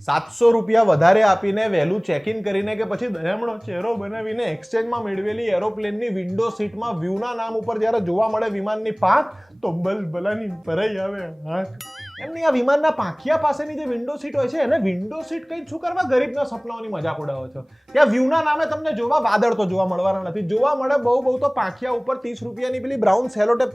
સાતસો રૂપિયા વધારે આપીને વહેલું ચેક ઇન કરીને કે પછી દયામણો ચહેરો બનાવીને એક્સચેન્જમાં મેળવેલી એરોપ્લેનની વિન્ડો સીટમાં વ્યૂના નામ ઉપર જ્યારે જોવા મળે વિમાનની પાંખ તો બલબલાની ભરાઈ આવે. આંખ એમની આ વિમાનના પાંખિયા પાસેની જે વિન્ડો સીટ હોય છે, એને વિન્ડો સીટ કંઈ શું કરવા? ગરીબના સપનાઓની મજાક ઉડાવો છો. ત્યાં વ્યૂના નામે તમને જોવા વાદળ તો જોવા મળવાના નથી. જોવા મળે બહુ બહુ તો પાંખિયા ઉપર ત્રીસ રૂપિયાની પેલી બ્રાઉન સેલોટેપ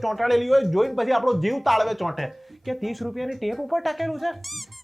ચોંટાડેલી હોય, જોઈને પછી આપણો જીવ તાળવે ચોંટે. કે ત્રીસ રૂપિયાની ટેપ ઉપર ટકેલું છે?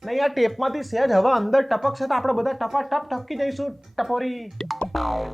નહીં, આ ટેપમાંથી સહેજ હવા અંદર ટપકશે તો આપણે બધા ટપા ટપ ટપકી જઈશું. ટપોરી.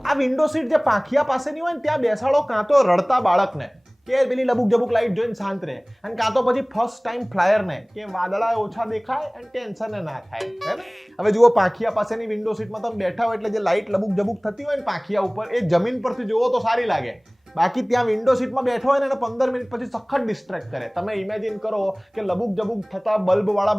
આ વિન્ડો સીટ જે પાંખિયા પાસેની હોય ને, ત્યાં બેસાડો કાં તો રડતા બાળકને. કે પેલી લબુક જબુક લાઈટ જોઈને શાંત રહે. અને કાં તો પછી ફર્સ્ટ ટાઈમ ફ્લાયરને કે વાદળા ઓછા દેખાય અને ટેન્શન ના થાય. હવે જુઓ, પાંખિયા પાસેની વિન્ડો સીટમાં તમે બેઠા હોય એટલે જે લાઈટ લબુક જબુક થતી હોય ને પાંખિયા ઉપર, એ જમીન પરથી જોવો તો સારી લાગે. બાકી ત્યાં વિન્ડો સીટમાં બેઠો હોય ને પંદર મિનિટ પછી સખત ડિસ્ટ્રેક્ટ કરે. તમે ઇમેજિન કરો કે લબુક જબુક થતા બલ્બ વાળા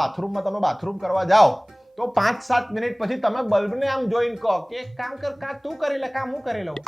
બાથરૂમમાં તમે બાથરૂમ કરવા જાઓ, તો પાંચ સાત મિનિટ પછી તમે બલ્બને આમ જોઈને કહો કે, એક કામ કર, કાં તું કરી લે કામ હું કરી લઉં.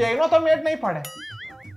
બેનો તો મેટ નહીં પડે.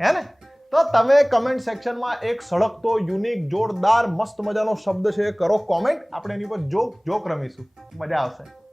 હે ને? તો તમે કમેન્ટ સેક્શનમાં એક સળગતો યુનિક જોરદાર, મસ્ત મજાનો શબ્દ છે કરો કોમેન્ટ આપણે એની પર જોક જોક રમીશું. મજા આવશે.